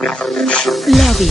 Lobby.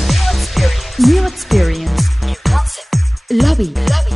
New experience. New concept. Lobby. Lobby.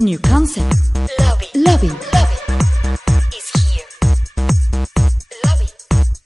New concept. Lobby. Lobby. Lobby. Is here. Lobby.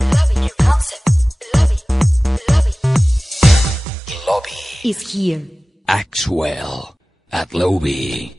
Lobby. New concept. Lobby. Lobby. Lobby. Is here. Axwell at Lobby.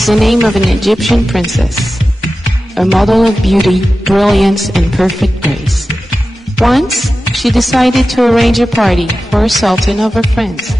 Was the name of an Egyptian princess, a model of beauty, brilliance, and perfect grace. Once, she decided to arrange a party for a sultan of her friends.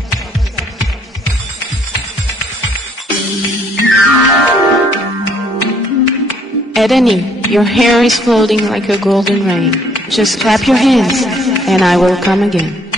Edeni, your hair is floating like a golden rain. Just clap your hands, and I will come again.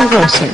A grocer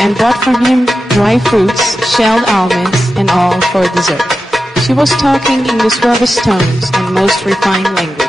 and bought from him dry fruits, shelled almonds, and all for dessert. She was talking in the suavest tones and most refined language.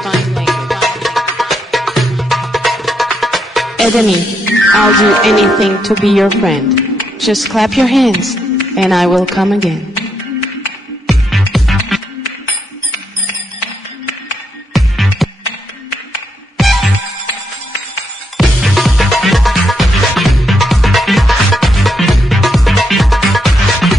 Ebony, I'll do anything to be your friend. Just clap your hands, and I will come again.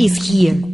Is here.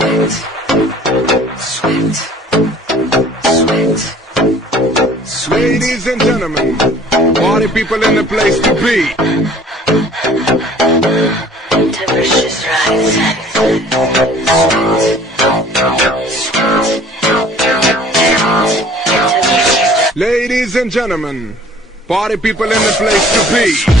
Party people in the place to be.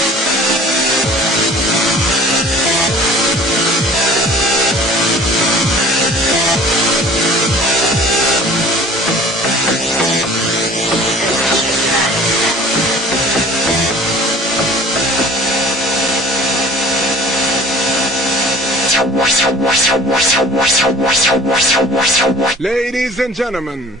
And gentlemen,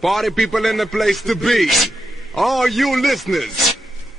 party people in the place to be. All you listeners,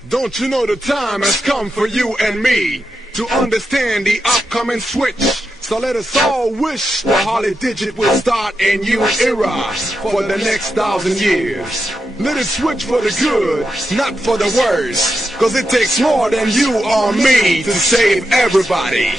don't you know the time has come for you and me to understand the upcoming switch? So let us all wish the Holly Digit will start a new era for the next thousand years. Let it switch for the good, not for the worse. Cause it takes more than you or me to save everybody.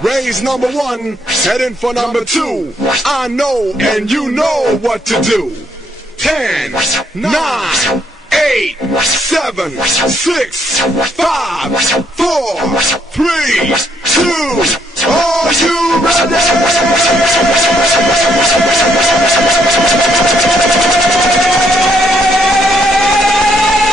Raise number one, heading for number two. I know and you know what to do. Ten, nine, eight, seven, six, five, four, three, two. Are you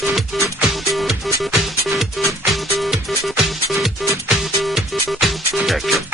Thank you.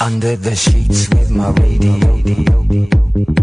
Under the sheets with my radio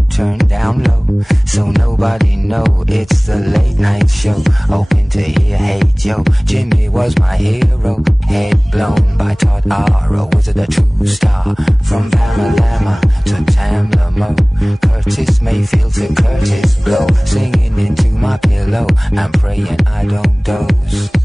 turned down low, so nobody know it's the late night show. Open to hear, hey Joe, Jimi was my hero. Head blown by Todd Ara, was it a true star? From Bamalama to Tamlamo, Curtis Mayfield to Kurtis Blow, singing into my pillow. I'm praying I don't doze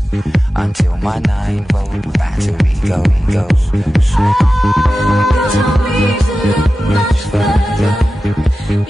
until my nine volt battery go goes.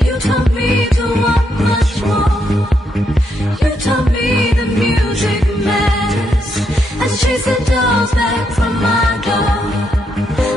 You told me to want much more. You told me the music matters. Let's chase the dolls back from my door.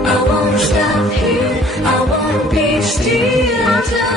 I won't stop here. I won't be still until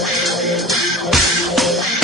wow, wow, wow, wow.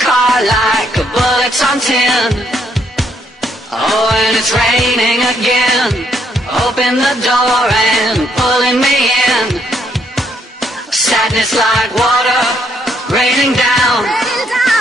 Car like a bullets on tin. Oh, and it's raining again. Open the door and pulling me in. Sadness like water raining down,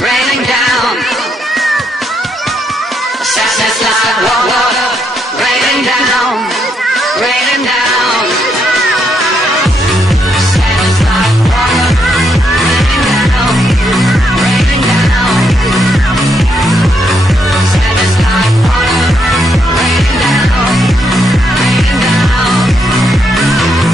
raining down. Sadness like wa- water raining down, raining down.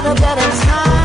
A better time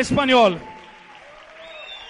habla español.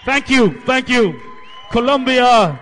Thank you, thank you. Colombia,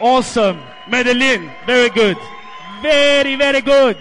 awesome. Medellin, very good. Very, very good.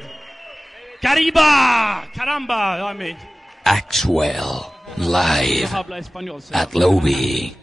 Cariba, caramba, I mean. Axwell, live habla español. sir. at Lobby.